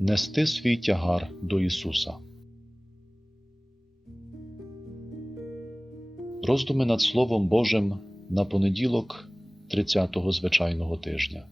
Нести свій тягар до Ісуса. Роздуми над Словом Божим на понеділок 30-го звичайного тижня.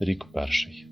Рік перший.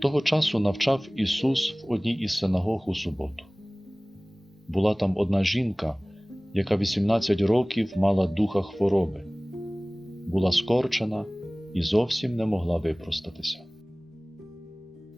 Того часу навчав Ісус в одній із синагог у суботу. Була там одна жінка, яка 18 років мала духа хвороби, була скорчена і зовсім не могла випростатися.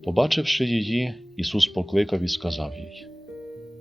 Побачивши її, Ісус покликав і сказав їй: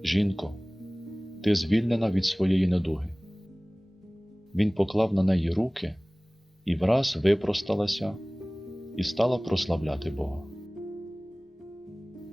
Жінко, ти звільнена від своєї недуги. Він поклав на неї руки і враз випросталася і стала прославляти Бога.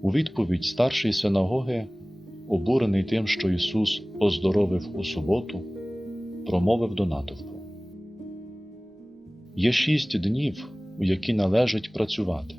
У відповідь старший синагоги, обурений тим, що Ісус оздоровив у суботу, промовив до натовпу. Є шість днів, у які належить працювати.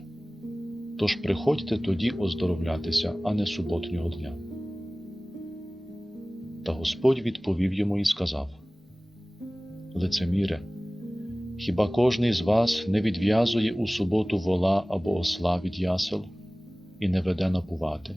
Тож приходьте тоді оздоровлятися, а не суботнього дня. Та Господь відповів йому і сказав: Лицеміре, хіба кожний з вас не відв'язує у суботу вола або осла від ясел і не веде напувати?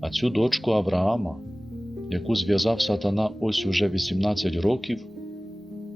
А цю дочку Авраама, яку зв'язав сатана ось уже 18 років,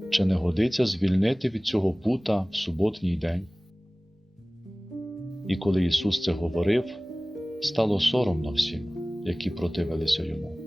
чи не годиться звільнити від цього пута в суботній день? І коли Ісус це говорив, стало соромно всім, які противилися йому,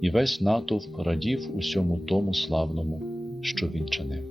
і весь натовп радів усьому тому славному, що він чинив.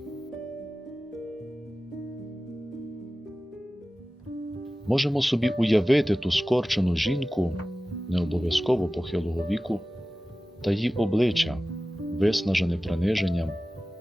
Можемо собі уявити ту скорчену жінку, не обов'язково похилого віку, та її обличчя, виснажене приниженням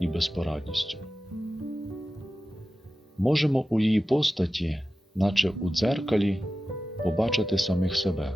і безпорадністю. Можемо у її постаті, наче у дзеркалі, побачити самих себе.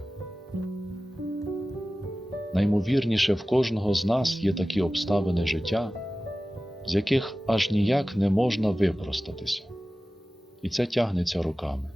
Наймовірніше в кожного з нас є такі обставини життя, з яких аж ніяк не можна випростатися, і це тягнеться руками.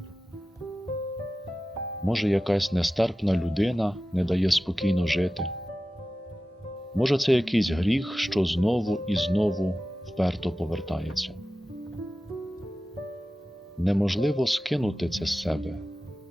Може, якась нестерпна людина не дає спокійно жити. Може, це якийсь гріх, що знову і знову вперто повертається. Неможливо скинути це з себе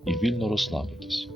і вільно розслабитись.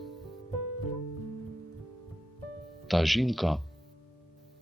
Та жінка,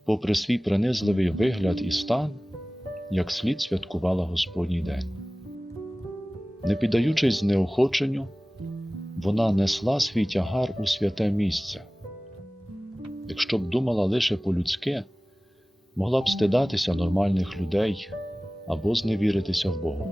попри свій принизливий вигляд і стан, як слід святкувала Господній день. Не піддаючись знеохоченню, вона несла свій тягар у святе місце. Якщо б думала лише по-людськи, могла б стидатися нормальних людей або зневіритися в Бога.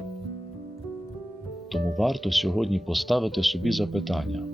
Тому варто сьогодні поставити собі запитання,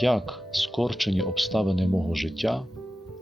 як скорчені обставини мого життя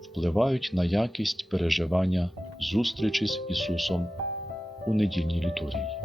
впливають на якість переживання зустрічі з Ісусом у недільній літургії.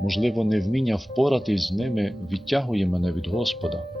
Можливо, невміння впоратись з ними відтягує мене від Господа,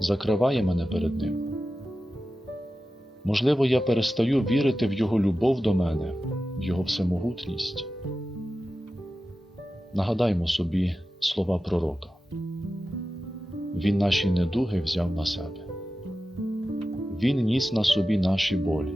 закриває мене перед Ним. Можливо, я перестаю вірити в Його любов до мене, в Його всемогутність. Нагадаймо собі слова пророка. Він наші недуги взяв на себе. Він ніс на собі наші болі.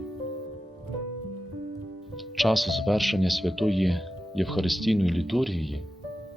Час звершення святої Євхаристійної літургії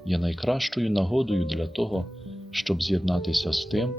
є найкращою нагодою для того, щоб з'єднатися з тим,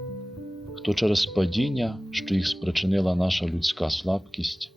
хто через падіння, що їх спричинила наша людська слабкість,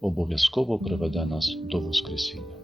обов'язково приведе нас до Воскресіння.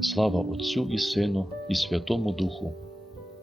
Слава Отцю і Сину, і Святому Духу,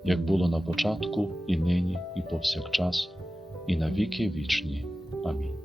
як було на початку, і нині, і повсякчас, і на віки вічні. Амінь.